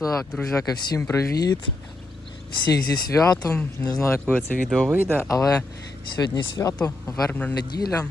Так, друзяки, всім привіт! Всіх зі святом. Не знаю, коли це відео вийде, але сьогодні свято, вербна неділя.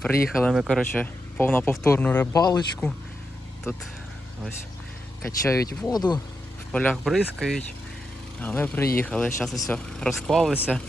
Приїхали ми, коротше, повна повторну рибалочку. Тут ось качають воду, в полях бризкають. А ми приїхали. Зараз ось розклалися.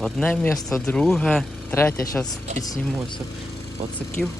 Одне місто, друге, третє. Зараз підснімуся пацаків,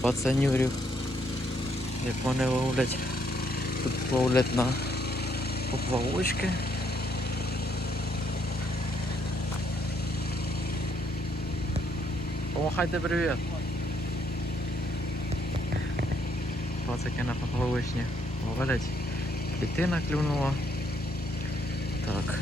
пацанюрів. Як вони ловлять. Тут ловлять на поплавочки. Помахайте привіт. Пацаки на поплавочні ловлять. Дитина клюнула. Так,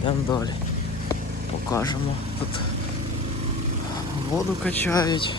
йдемо далі. Покажемо. Тут воду качають.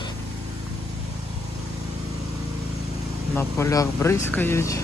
На полях бризкають,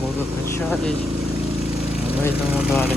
воду качають. А ми йдемо далі.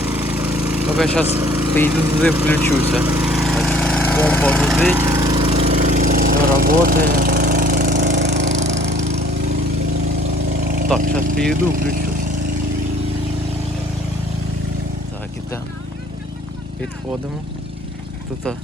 Тільки зараз поїду туди включуся. Помпа гудить, все працює. Так, зараз приїду, включусь. Так, ідемо. Підходимо. Тут а,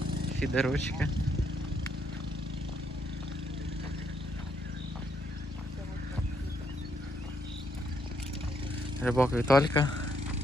Рибак Віталька.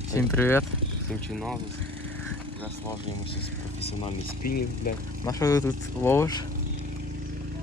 Всім привіт. Всім чиназис. Вже слажуємося з професіональний спінінг, блядь. На що ти тут ловиш?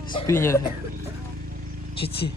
Спінінги. Чи ці?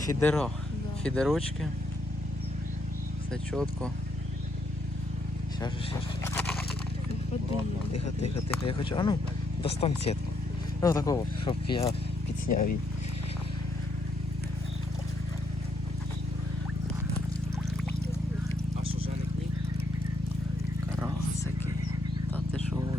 Фідера. Фідерочки. Все чітко. Щас, щас, щас. Тихо, тихо, тихо. Я хочу. А ну, достань сітку. Ну такого, щоб я підсняв її. А що женик ні? Карасики. Та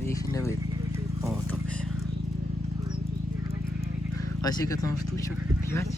їх не видно. О, так ось. А скільки там штучок? П'ять?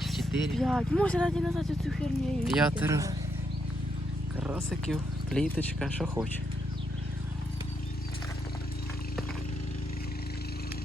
Чи чотири? П'ять. Може раді назад цю херню. я П'ятеро. Карасиків, пліточка, що хоче.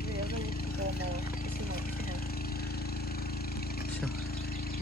Я їх купила мало. Все.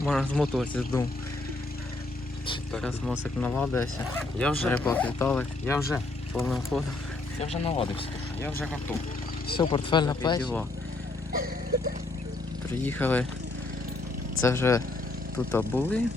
Можна змотуватися з дому. Зараз мозок наладився. Я вже, Рибак Віталик я вже, повним ходом. Я вже наладився. Я вже готов. Все, портфель на плечі. Приїхали. Це вже тут були.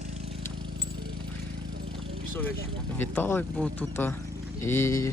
Віталик був тут. І.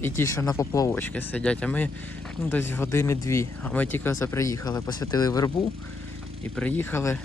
І ті, що на поплавочки сидять, а ми ну, десь години дві. А ми тільки оце приїхали, посвятили вербу і приїхали.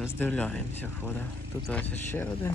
Роздивляємося, ходимо. Тут ось ще один.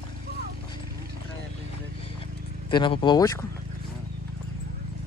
Ти на поплавочку?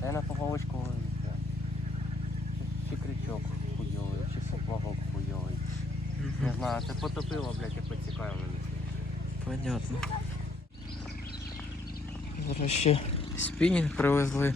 Я на поплавочку ловлю. Чи крючок хуйовий, чи поплавок хуйовий. Не знаю, це потопило, блядь, поцікаю мене. Понятно. Зараз ще спінінг привезли.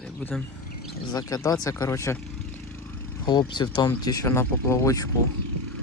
Та й будемо закидатися. Коротше, хлопців там ті, що на поплавочку.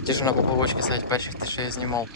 Ті, що на поплавочці сидять перших, ті, що я знімав.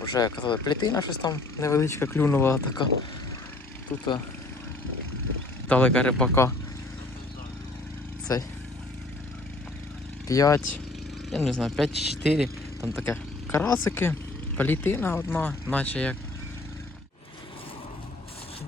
Вже казали, плітина щось там невеличка клюнула така. Тут далека рибака. Цей. 5, я не знаю, 5 чи 4. Там таке карасики, палітина одна, наче як.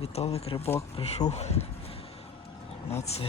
Віталик рибак прийшов на це.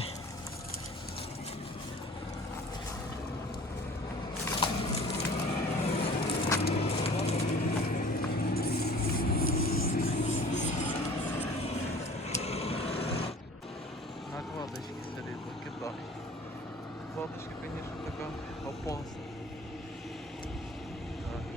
Накладочка, конечно, така опасна.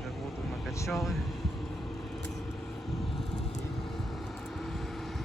Так, воду накачали.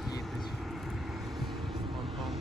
І їдуть. Вон там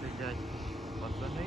сидять пацани.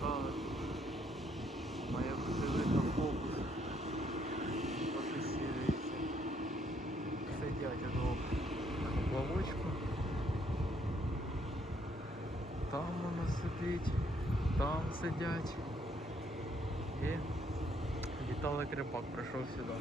Так. Має бути видно фокус. Фокусується. Сидять одного на поплавочку. Там вона сидить, там сидять. І Віталик Рибак прийшов сюди.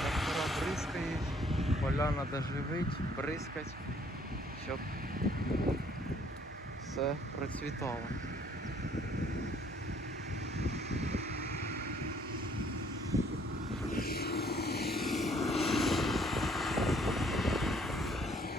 Трактора бризкають. поля треба живити, бризкати, щоб все процвітало.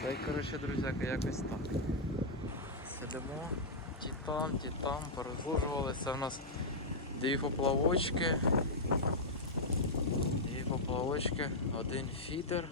Та й коротше, друзяки, якось так. Сидимо, ті там, ті там, порозложувалися. У нас дві поплавочки. Дві поплавочки, один фідер.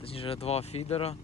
Точніше два фідера.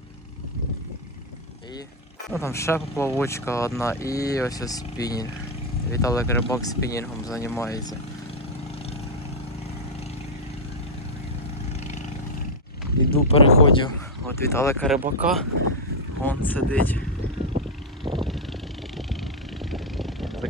І ну, там ще поплавочка одна і ось ось спінінг. Віталик Рибак спінінгом займається. Іду переходжу от Віталика Рибака. Он сидить.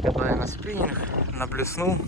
Закидає на спінінг, на блесну.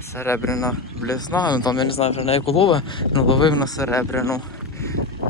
Серебряна блесна, ну там я не знаю вже на яку лови, але ловив на серебряну.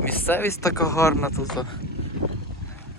Місцевість така гарна тут.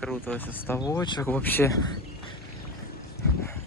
Круто ось ставочок взагалі.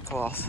Клас.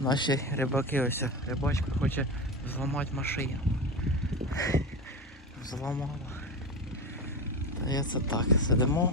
Наші рибаки ось рибачка хоче зламати машину. Зламала. Та я це так, сидимо.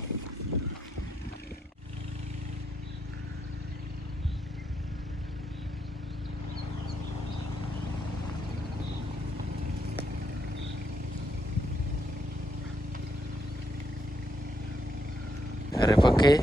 Рибаки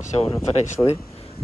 все вже перейшли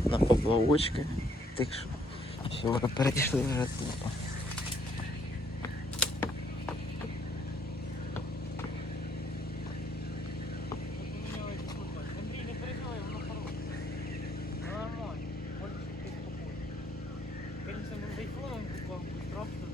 на поплавочки. Так що все вже перейшли вже тут. Андрій, не переживай, воно хороше. Нормально. Можеш йти спокійно. Конечно, не з айфоном поклав, просто.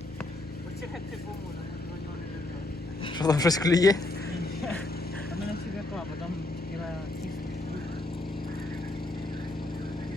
Почекати поможе, може воно не держати. Що там щось клює? А мене черв'яка, бо там кіра.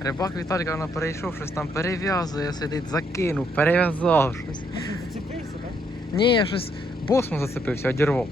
Рибак Віталіка вона перейшов, щось там перев'язує, сидить, закинув, перев'язав щось. Зацепився, так? Ні, я щось босмом зацепився, одірвав.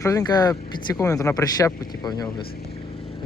Що він каже, підсікує, то на прищепку, типу, в нього десь.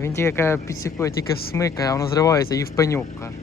Він тільки каже, підсікує, тільки смикає, а воно зривається і в пеньок, каже.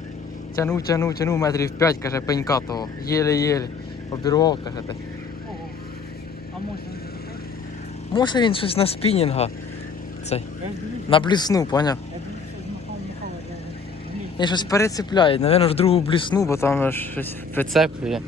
Тянув, тянув, тянув метрів 5, каже, пенька того. Єле-єле. Обірвав, каже. Ого. А можна зацепити? Може він щось на спінінга. Цей. На блісну, поняв? Він щось перецепляє, напевно, ж другу блісну, бо там щось прицеплює.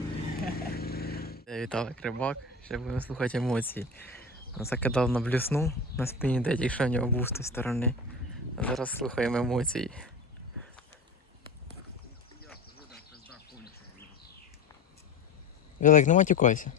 Я Віталик Рибак, ще будемо слухати емоції. Закидав на блісну на спині, де тільки що в нього був з тої сторони. Зараз слухаємо емоції. Віталик, не матюкайся.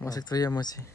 Масик, твої емоції.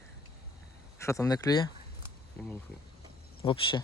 Що там не клює? Не мухи. Взагалі.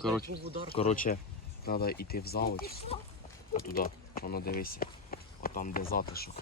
Коротше, коротше, треба йти в зал, туди, воно дивися. Отам де затишок.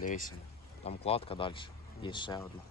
Дивися. Там кладка далі. Є ще одна.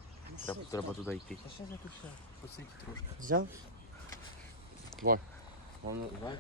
Треба, треба туди йти. Та ще запише. Посидь трошки. Взяв? Давай. Воно, знаєш.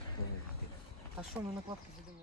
А що, ми на кладку сидимо?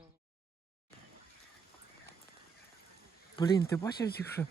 Блін, ти бачив тільки що?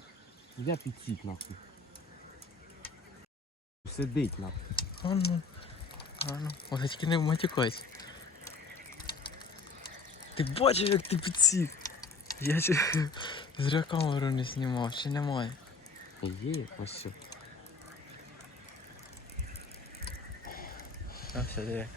Я підсіть нахуй. Сидить нахуй. А ну. А ну. Ой, не матюкайся. Ти бачиш, як ти підсів? Я ще зря камеру не знімав, чи немає. Є, ось все. А все, диви.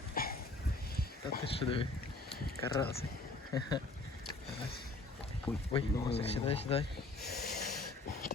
Та ти що диви? Караси. Ой, Ой, Мосик, сідай, сідай.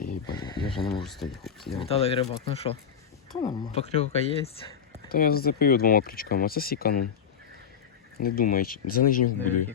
Ти їбані, я вже не можу стояти. Віталий рибак, ну що? Та нормально. Поклювка є. Та я запою двома крючками, а це сі. Не думай, за нижню губу.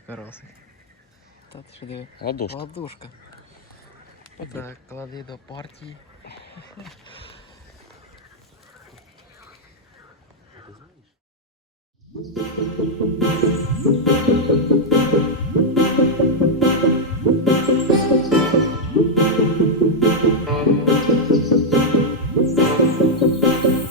Та ти що диви. Ладошка. Ладошка. Так, клади до партії.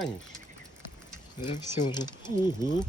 Конечно. Вже все вже. Угу.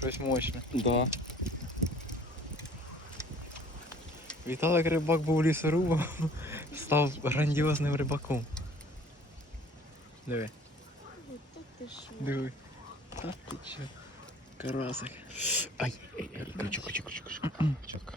Щось мощне. Да. Віталик рибак був лісорубом, став грандіозним рибаком. Диви, Так ти що? диви. Та ти що? Карасик. Ай, ай, ай, крючок, крючок, крючок, крючок.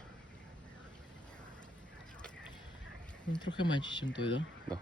Він трохи менше, ніж той, так?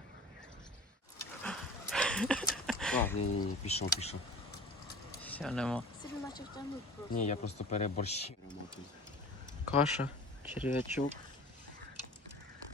А, ні, ні, ні, пішов, пішов. Ще нема. Просто. Ні, я просто переборщив. Каша, черв'ячок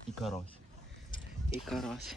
І карась. і карась.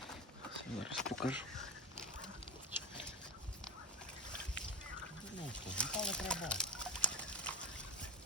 Зараз покажу.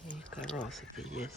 І карасики є.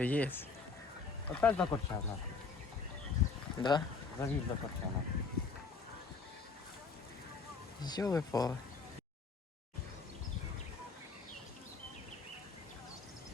Є. Опять за корчана. Да? Завів за корчана. Йоли пали.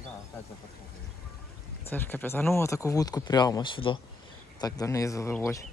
Да, опять за корчана. Це ж капець. А ну таку вудку прямо сюди. Так донизу виводь.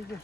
Ти йдеш?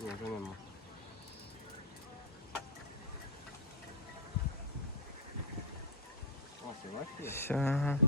Ні, вже нема. О, ти бачиш? Все.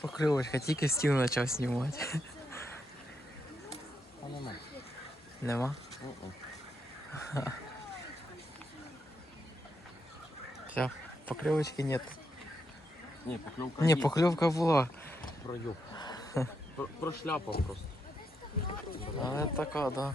Покльовочка, тільки стіну почав знімати. А нема. Нема? Все, покльовочки нет. Ні, покльовка Ні, є. покльовка була. Пройоб. Про, прошляпав просто. Але така, да.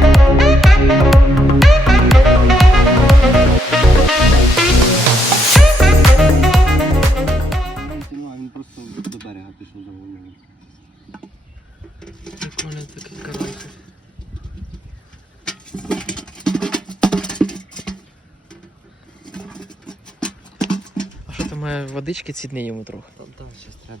Має йому трохи? Там, там, щось треба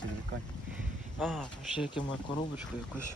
червякати. А, там ще яке має коробочку якусь.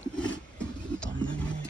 Там немає.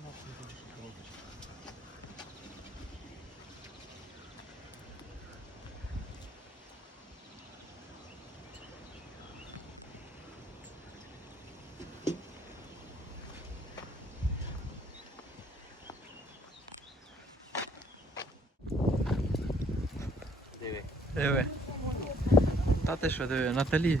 ти що, диви, Наталі.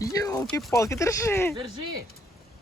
Йолки-палки, держи! Держи!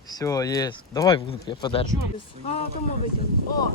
Все, є. Давай вудку, я подержу. А, кому витягнути? О,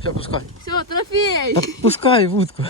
Все, пускай. все, трофей! Та пускай вудку.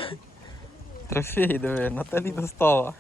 Трофей, диви, Наталі достала.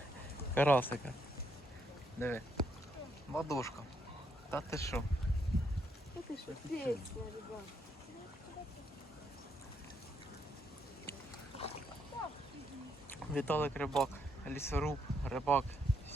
Карасика. Диви. Ладошка. Та ти що? Та ти що, песня, ребят. Віталик рибак, Лісоруб, рибак,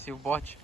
сівбач.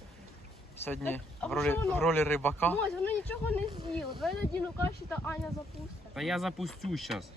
сьогодні а в ролі, що воно? в ролі рибака. Ось, воно нічого не з'їло. Давай надіну каші та Аня запустить. Та я запустю зараз.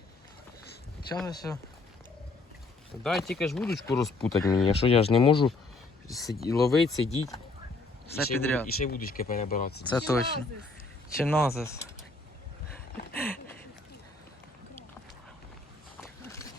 Чого все? Дай тільки ж вудочку розпутати мені, а що я ж не можу сиді, ловити, сидіти. Все і ще, й підряд. І ще й вудочки перебиратися. Це точно. Чинозис.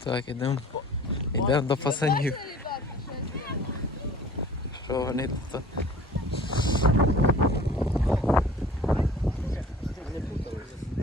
Так, ідемо. Ідемо до пацанів. Що вони тут?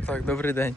Так, добрий день.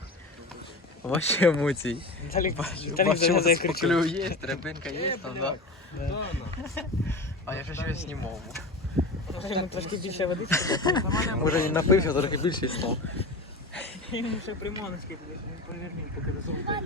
Ваші емоції. Бачу, у вас поклюв є, требинка є там, да? А я ще щось знімав. Трошки більше водички, Може не напився, трохи більше став. ще приманочки будеш, він повернув, поки до зубка.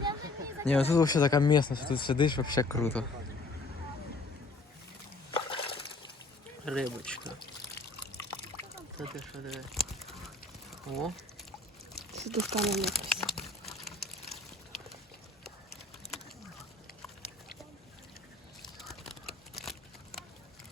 Ні, тут вообще така місцевість, тут сидиш, вообще круто. Рибочка. Це ти що диви? О, Сидушка на якось.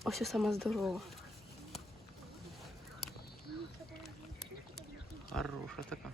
Ось сама здорова. хороша така.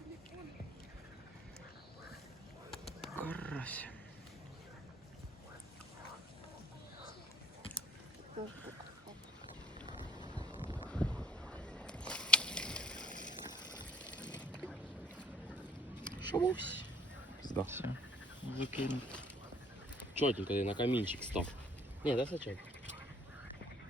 Закинув. Чотенько ти на камінчик став. Ні, да все чотенько.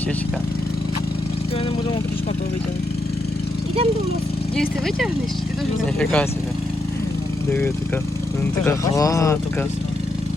Щечка. Ми не можемо крючка того витягнути. Ідемо до нас. Діюсь, ти витягнеш? Ти дуже забув. Ніфіга собі. Диви така. Вона така гладка.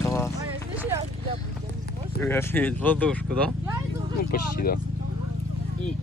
Клас. Аня, слышиш, я я потягну? Офігеть, в ладошку, да? Ну, почти, да. І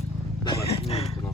давай, мінку на.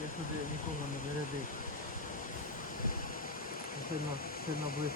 Я сюди нікого не зарядив. Сильно, сильно близько.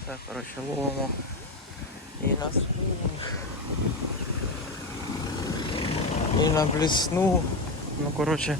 Все, ловимо. І на сміх. І на блісну. Ну, коротше,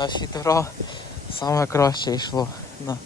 на фідера саме краще йшло. На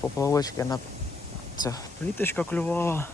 поплавочки на ця пліточка клювала.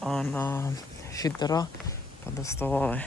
А на фідера подоставали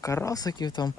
карасиків там.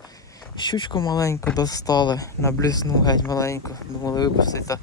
Щучку маленьку достали, на блісну геть маленьку. Думали випустити, та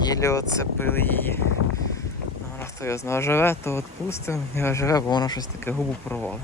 єлі оцепили її. Ну, хто його знає, живе, то відпустимо, я живе, бо вона щось таке губу порвала.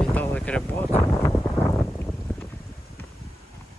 Віталик рибак.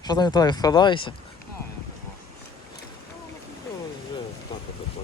Що там складаєшся? Вже так от.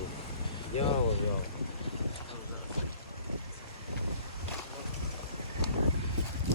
Ява, ява.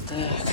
Так.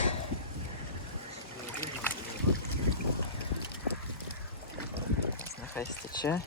Нехай стече.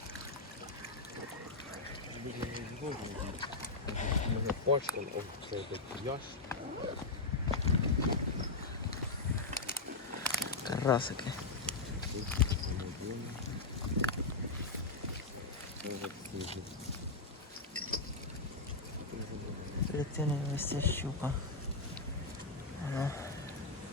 Може пачком, о, Карасики. Літини ось ця щука. Ага.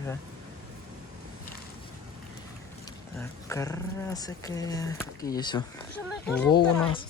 Вже. Так, карасики. Які є о. Улов у нас.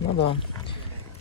Ну да.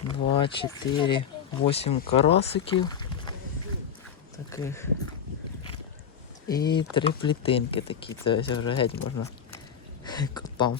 Два, чотири, восемь карасиків. Таких. І три плітинки такі. Це ось вже геть можна котам.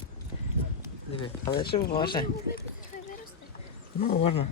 Диви. Але що ваше? Ну, можна.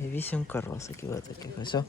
І вісім карасиків таких. Ось о,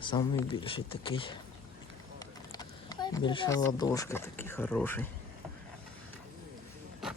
самий більший такий. Більша ладошка такий хороший. Так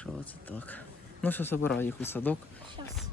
що це так. Ну що, забираю їх у садок. Щас.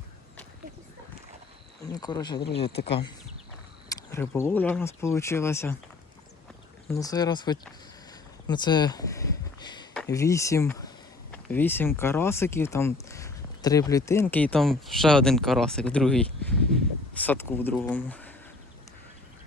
Ну, коротше, друзі, така риболовля у нас вийшла. Ну, цей раз хоч. Ну це вісім, вісім карасиків, там три плітинки і там ще один карасик, другий в садку в другому.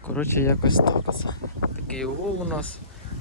Коротше, якось так. Такий улов у нас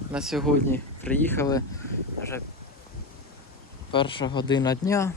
на сьогодні. Приїхали вже перша година дня.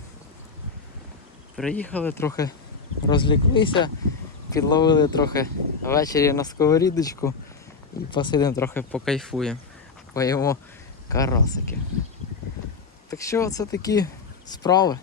Приїхали трохи розліклися, підловили трохи ввечері на сковорідочку і посидимо трохи покайфуємо. Поїмо карасики. Так що це такі справи.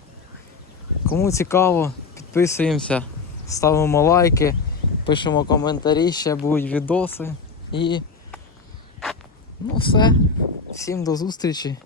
Кому цікаво, підписуємося, ставимо лайки, пишемо коментарі, ще будуть відоси. І ну все. Всім до зустрічі.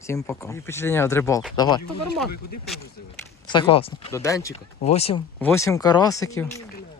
Всім пока. І впечатлення від рибалки. Давай. Та нормально. Куди повозили? Все класно. До денчика. Восім, восім карасиків.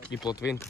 І плотвинка.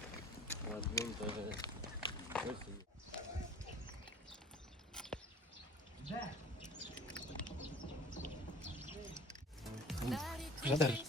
Вже держиш?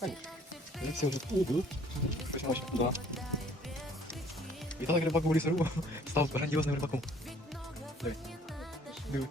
Я все вже буду. Почнемо Да. Віталик рибак у лісорубу став грандіозним рибаком. Диви. Диви.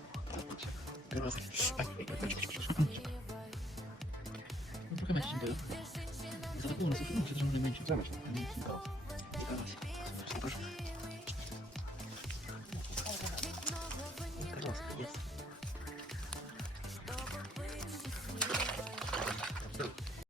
Карасик. За такого насушимо, чи трохи менше? Це